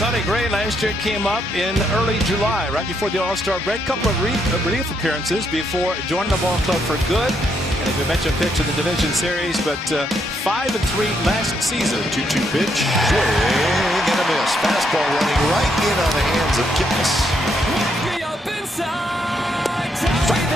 Sonny Gray last year came up in early July, right before the All-Star break. Couple of uh, relief appearances before joining the ball club for good. And as we mentioned, pitch in the division series, but uh, five and three last season. Two-two pitch, swing and a miss. Fastball running right in on the hands of Kipnis.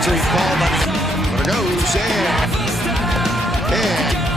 Three call, but it goes and and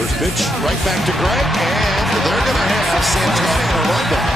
First pitch right back to Gray, and they're going to have Santana in a rundown.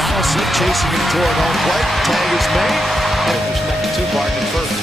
Donaldson chasing him toward home plate. Tag is made. And there's back to Barton first.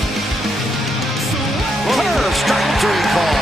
Curve, strike three call.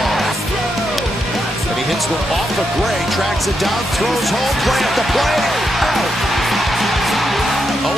And he hits one off of Gray, tracks it down, throws home play at the plate. Out.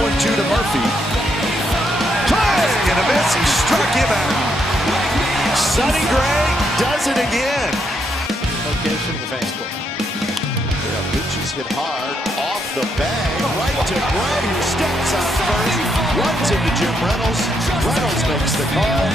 0-2 to Murphy. Swing and a miss. He struck him out. Sonny Gray does it again. Location the fastball. Yeah, pitches hit hard off the bag, right to Gray, who steps out first, runs into Jim Reynolds. Reynolds makes the call.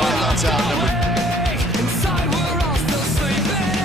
One outs out number.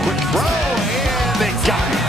Quick throw, and they got it.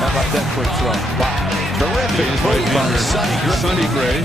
How about that quick throw? Wow. Terrific move by Sonny Gray. Sonny Gray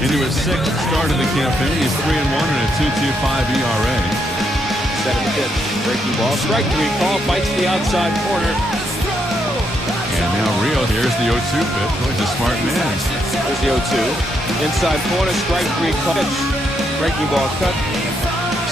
into his sixth start of the campaign. He's 3 and 1 and a 2.25 ERA. Set of the pitch. Breaking ball. Strike three call. Bites the outside corner. And now Rio, here's the 0-2 pitch. He's a smart man. There's the 0-2. Inside corner. Strike three call. Pitch. Breaking ball cut.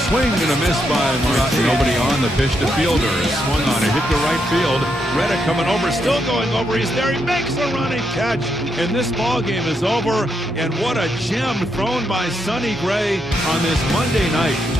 Swing and a miss by Murata. Nobody on the pitch to fielder. Swung on it, hit the right field. Reddick coming over, still going over. He's there. He makes a running catch. And this ball game is over. And what a gem thrown by Sonny Gray on this Monday night.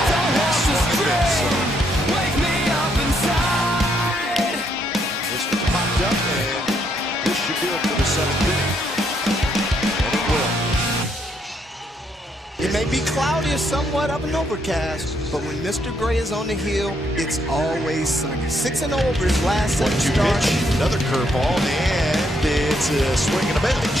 be cloudy or somewhat of an overcast, but when Mr. Gray is on the hill, it's always sunny. 6 and over his last One seven two starts. pitch, another curveball, and it's a swing and a pitch.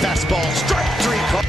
Fastball, strike three call.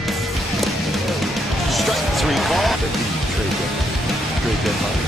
Strike three call. Trade deadline. Trade deadline.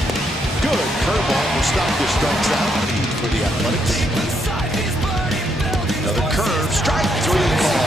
Good curveball will stop your strikes out for the Athletics. Another curve, strike three call.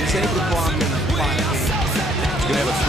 He's able to go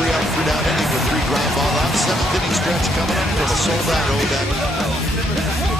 three out, three down inning with three ground ball outs. Seventh inning stretch coming up from a sold out O.co.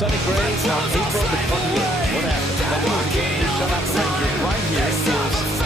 Sonny Gray on April the 28th. What happened? That was he shut out the Rangers right here.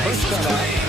First shutout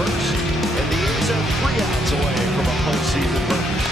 first, and the A's are three outs away from a postseason berth.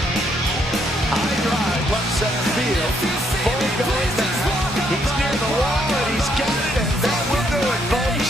High drive, left center field, full going now. He's near the wall, and he's got it, and that will do it, folks.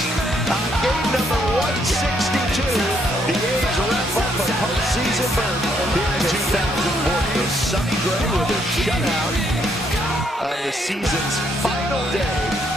On game number 162, the A's wrap up a postseason berth in 2004. Sonny Gray with a shutout on the season's final day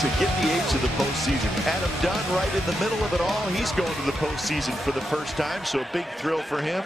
to get the A's to the postseason. Adam Dunn right in the middle of it all. He's going to the postseason for the first time, so a big thrill for him.